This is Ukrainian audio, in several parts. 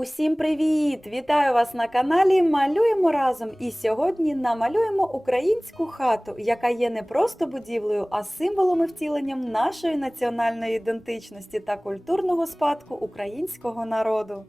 Усім привіт! Вітаю вас на каналі Малюємо разом. І сьогодні намалюємо українську хату, яка є не просто будівлею, а символом і втіленням нашої національної ідентичності та культурного спадку українського народу.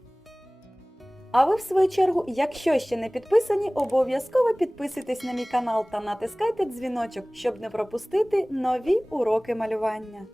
А ви, в свою чергу, якщо ще не підписані, обов'язково підписуйтесь на мій канал та натискайте дзвіночок, щоб не пропустити нові уроки малювання.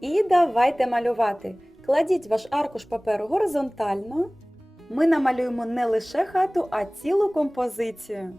І давайте малювати. Кладіть ваш аркуш паперу горизонтально. Ми намалюємо не лише хату, а цілу композицію.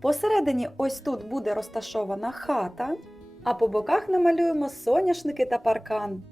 Посередині ось тут буде розташована хата, а по боках намалюємо соняшники та паркан.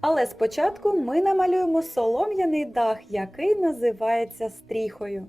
Але спочатку ми намалюємо солом'яний дах, який називається стріхою.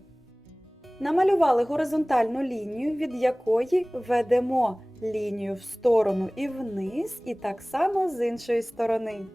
Намалювали горизонтальну лінію, від якої ведемо лінію в сторону і вниз, і так само з іншої сторони.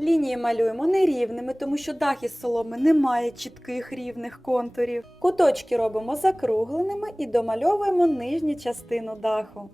Лінії малюємо нерівними, тому що дах із соломи не має чітких рівних контурів. Куточки робимо закругленими і домальовуємо нижню частину даху.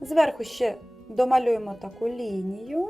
Зверху ще домалюємо таку лінію.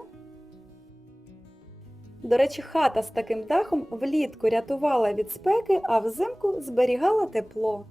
До речі, хата з таким дахом влітку рятувала від спеки, а взимку зберігала тепло.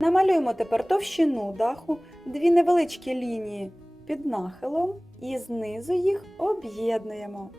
Намалюємо тепер товщину даху, дві невеличкі лінії під нахилом і знизу їх об'єднуємо.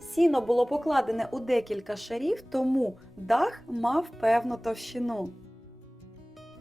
Сіно було покладене у декілька шарів, тому дах мав певну товщину.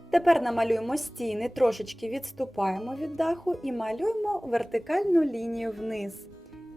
Тепер намалюємо стіни, трошечки відступаємо від даху і малюємо вертикальну лінію вниз.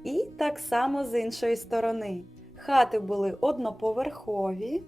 І так само з іншої сторони. Хати були одноповерхові.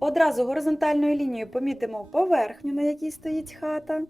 Одразу горизонтальною лінією помітимо поверхню, на якій стоїть хата.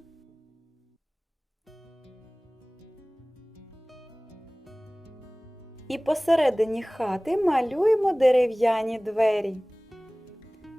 І посередині хати малюємо дерев'яні двері.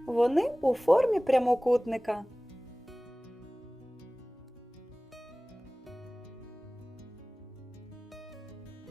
Вони у формі прямокутника.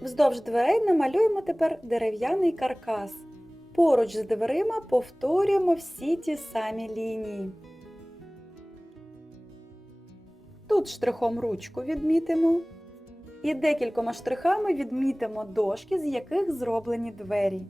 Вздовж дверей намалюємо тепер дерев'яний каркас. Поруч з дверима повторюємо всі ті самі лінії. Тут штрихом ручку відмітимо. І декількома штрихами відмітимо дошки, з яких зроблені двері.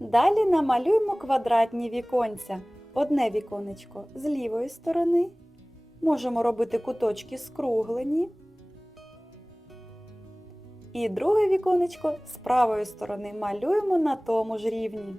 Далі намалюємо квадратні віконця. Одне віконечко з лівої сторони. Можемо робити куточки скруглені. І друге віконечко з правої сторони малюємо на тому ж рівні.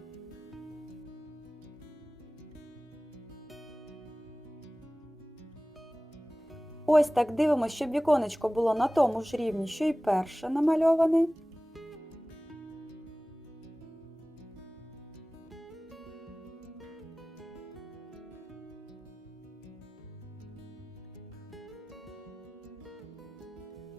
Ось так дивимося, щоб віконечко було на тому ж рівні, що і перше намальоване.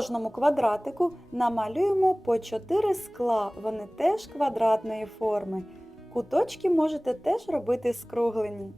Кожному квадратику намалюємо по 4 скла, вони теж квадратної форми. Куточки можете теж робити скруглені.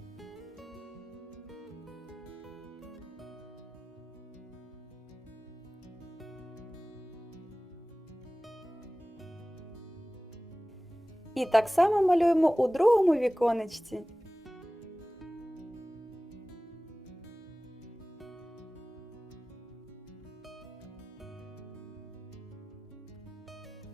І так само малюємо у другому віконечці.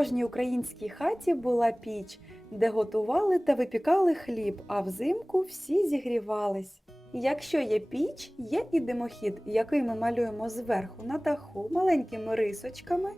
Кожній українській хаті була піч, де готували та випікали хліб, а взимку всі зігрівались. Якщо є піч, є і димохід, який ми малюємо зверху на даху маленькими рисочками,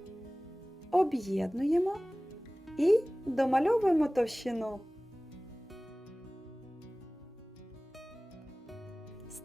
об'єднуємо і домальовуємо товщину.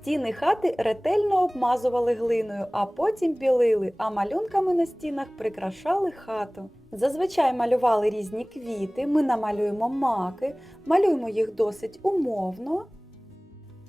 Стіни хати ретельно обмазували глиною, а потім білили, а малюнками на стінах прикрашали хату. Зазвичай малювали різні квіти, ми намалюємо маки, малюємо їх досить умовно.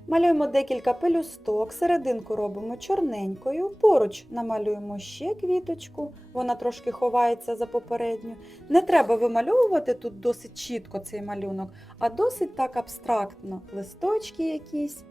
Малюємо декілька пелюсток, серединку робимо чорненькою, поруч намалюємо ще квіточку, вона трошки ховається за попередню. Не треба вимальовувати тут досить чітко цей малюнок, а досить так абстрактно. Листочки якісь.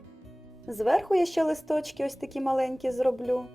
Зверху я ще листочки ось такі маленькі зроблю.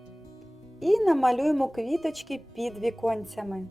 І намалюємо квіточки під віконцями.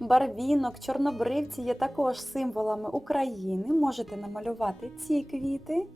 Барвінок, чорнобривці є також символами України. Можете намалювати ці квіти.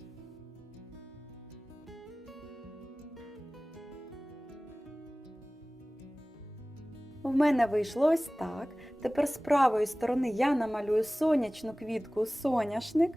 Мене вийшло ось так. Тепер з правої сторони я намалюю сонячну квітку соняшник.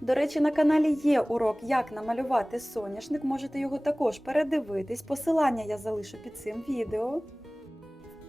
До речі, на каналі є урок, як намалювати соняшник. Можете його також передивитись. Посилання я залишу під цим відео.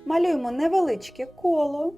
Малюємо невеличке коло.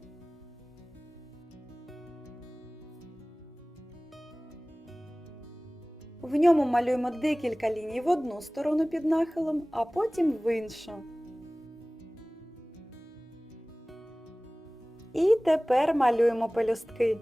В ньому малюємо декілька ліній в одну сторону під нахилом, а потім в іншу. І тепер малюємо пелюстки.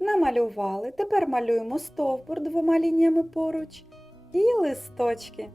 Намалювали. Тепер малюємо стовбур двома лініями поруч і листочки.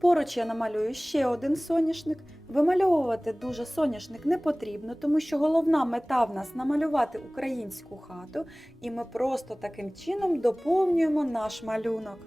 Поруч я намалюю ще один соняшник. Вимальовувати дуже соняшник не потрібно, тому що головна мета в нас намалювати українську хату, і ми просто таким чином доповнюємо наш малюнок.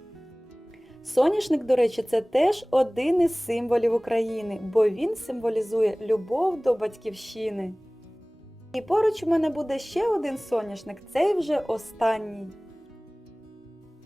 Соняшник, до речі, це теж один із символів України, бо він символізує любов до батьківщини. І поруч у мене буде ще один соняшник, цей вже останній.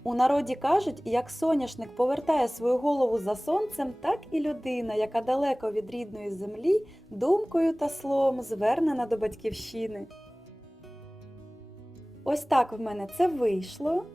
У народі кажуть, як соняшник повертає свою голову за сонцем, так і людина, яка далеко від рідної землі, думкою та словом звернена до батьківщини. Ось так в мене це вийшло.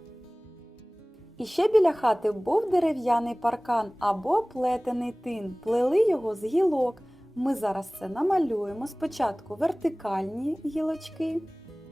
І ще біля хати був дерев'яний паркан або плетений тин. Плели його з гілок. Ми зараз це намалюємо. Спочатку вертикальні гілочки.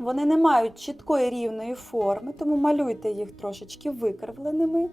Вони не мають чіткої рівної форми, тому малюйте їх трошечки викривленими.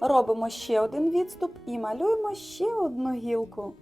Робимо ще один відступ і малюємо ще одну гілку.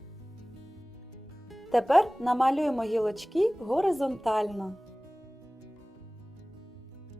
Тепер намалюємо гілочки горизонтально.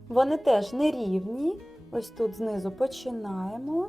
Вони теж нерівні. Ось тут знизу починаємо.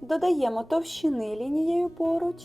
Додаємо товщини лінією поруч.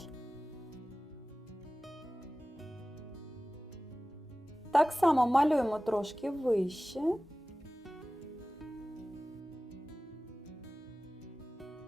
Так само малюємо трошки вище.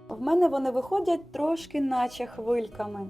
В мене вони виходять трошки наче хвильками.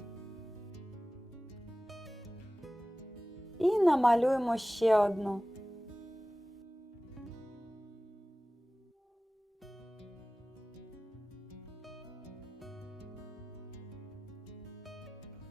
І намалюємо ще одну.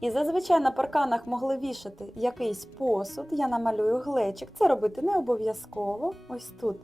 І зазвичай на парканах могли вішати якийсь посуд. Я намалюю глечик. Це робити не обов'язково. Ось тут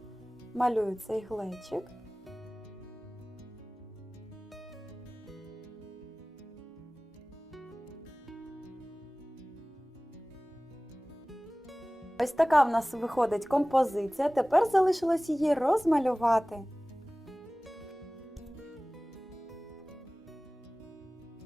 малюю цей глечик. Ось така в нас виходить композиція. Тепер залишилось її розмалювати.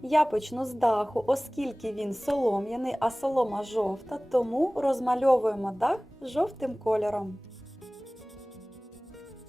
Я почну з даху, оскільки він солом'яний, а солома жовта, тому розмальовуємо дах жовтим кольором.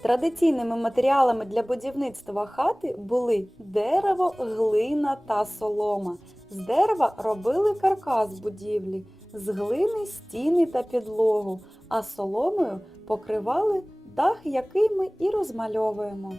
Традиційними матеріалами для будівництва хати були дерево, глина та солома. З дерева робили каркас будівлі, з глини стіни та підлогу, а соломою покривали дах, який ми і розмальовуємо.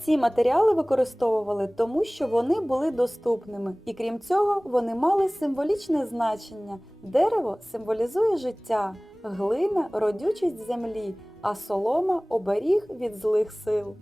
Ці матеріали використовували тому, що вони були доступними, і крім цього, вони мали символічне значення. Дерево символізує життя, глина родючість землі, а солома оберіг від злих сил.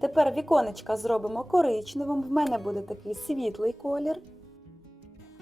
Тепер віконечка зробимо коричневим, в мене буде такий світлий колір.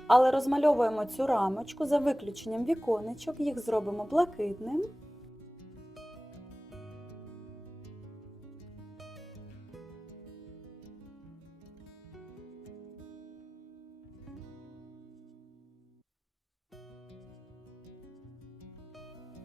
Але розмальовуємо цю рамочку за виключенням віконечок, їх зробимо блакитним.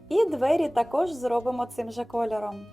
І двері також зробимо цим же кольором.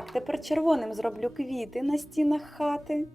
Так, тепер червоним зроблю квіти на стінах хати.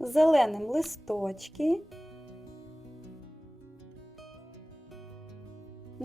Зеленим листочки.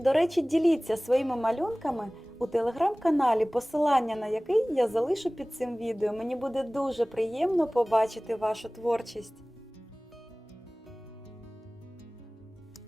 До речі, діліться своїми малюнками у телеграм-каналі, посилання на який я залишу під цим відео. Мені буде дуже приємно побачити вашу творчість.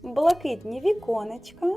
Блакитні віконечка.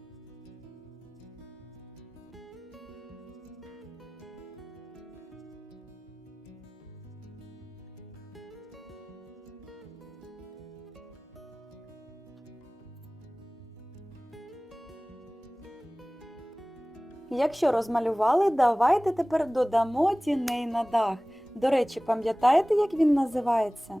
Якщо розмалювали, давайте тепер додамо тіней на дах. До речі, пам'ятаєте, як він називається?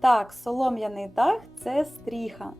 Так, солом'яний дах це стріха.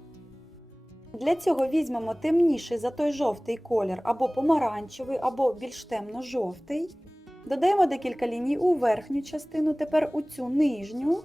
Для цього візьмемо темніший за той жовтий колір, або помаранчевий, або більш темно-жовтий. Додаємо декілька ліній у верхню частину, тепер у цю нижню.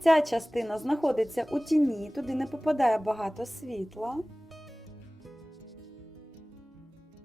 Ця частина знаходиться у тіні, туди не попадає багато світла.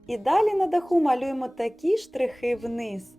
І далі на даху малюємо такі штрихи вниз.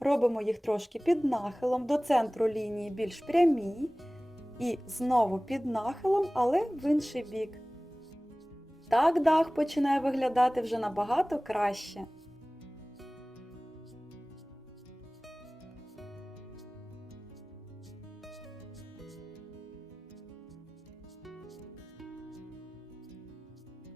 Робимо їх трошки під нахилом, до центру лінії більш прямі. І знову під нахилом, але в інший бік. Так дах починає виглядати вже набагато краще.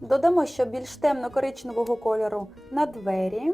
Додамо ще більш темно-коричневого кольору на двері.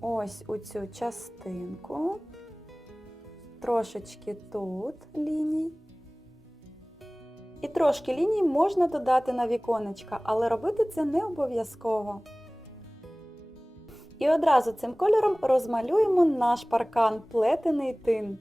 Ось у цю частинку. Трошечки тут ліній. І трошки ліній можна додати на віконечка, але робити це не обов'язково. І одразу цим кольором розмалюємо наш паркан плетений тин.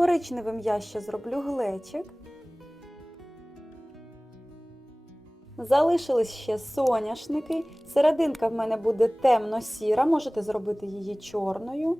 Коричневим я ще зроблю глечик. Залишились ще соняшники. Серединка в мене буде темно-сіра, можете зробити її чорною.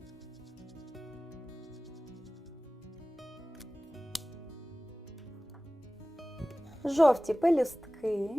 Жовті пелюстки.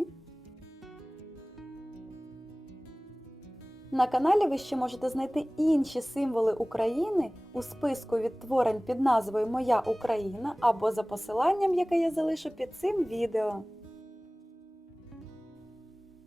На каналі ви ще можете знайти інші символи України у списку відтворень під назвою Моя Україна або за посиланням, яке я залишу під цим відео.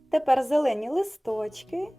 Тепер зелені листочки.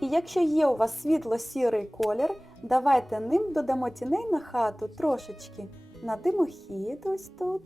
І якщо є у вас світло-сірий колір, давайте ним додамо тіней на хату трошечки на димохід ось тут.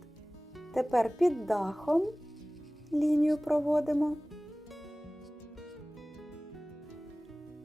Тепер під дахом лінію проводимо.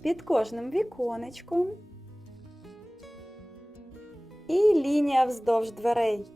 Під кожним віконечком. І лінія вздовж дверей.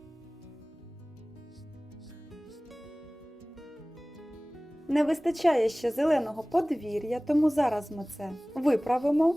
Не вистачає ще зеленого подвір'я, тому зараз ми це виправимо.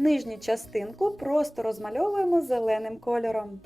Нижню частинку просто розмальовуємо зеленим кольором.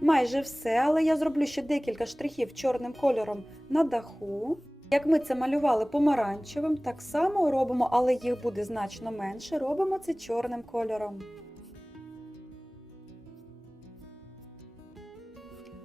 Майже все, але я зроблю ще декілька штрихів чорним кольором на даху. Як ми це малювали помаранчевим, так само робимо, але їх буде значно менше, робимо це чорним кольором.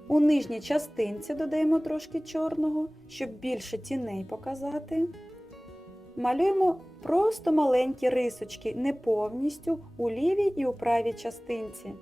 У нижній частинці додаємо трошки чорного, щоб більше тіней показати. Малюємо просто маленькі рисочки, не повністю у лівій і у правій частинці.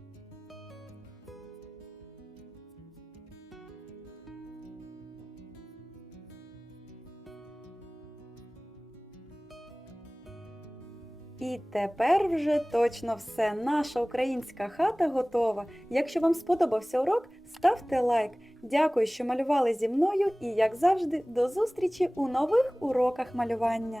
І тепер вже точно все. Наша українська хата готова. Якщо вам сподобався урок, ставте лайк. Дякую, що малювали зі мною і, як завжди, до зустрічі у нових уроках малювання.